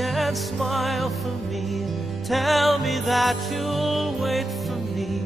and smile for me. Tell me that you'll wait for me.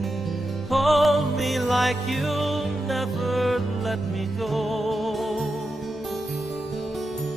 Hold me like you'll never let me go.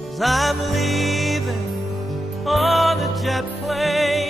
Cause I'm leaving on a jet plane.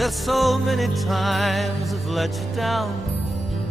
There's so many times I've let you down.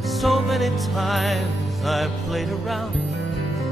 So many times I've played around.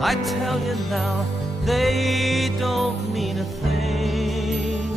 I tell you now, they don't mean a thing.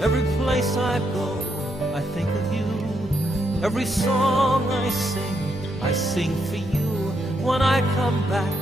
Every place I go, I think of you. Every song I sing, I sing for you. When I come back,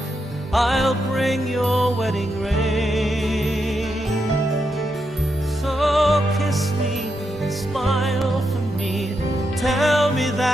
I'll bring your wedding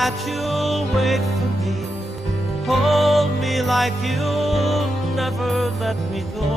that you'll wait for me. Hold me like you'll never let me go.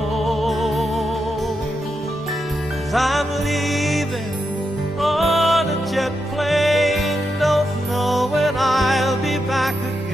I'm leaving on a jet plane. Don't know when I'll be back again.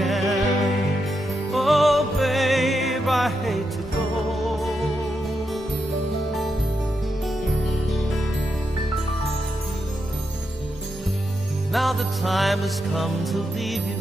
Now the time has come to leave you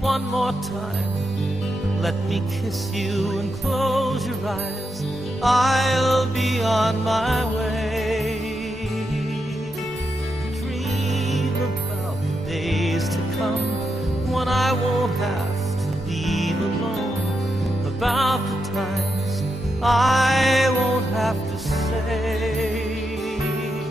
one more time. Let me kiss you and close your eyes. I'll be on my way.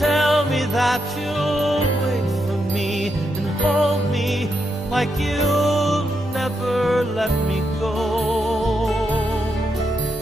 Tell me that you'll wait for me and hold me like you'll never let me go.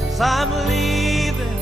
Cause I'm leaving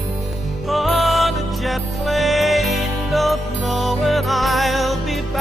on a jet plane. Don't know when I'll be back.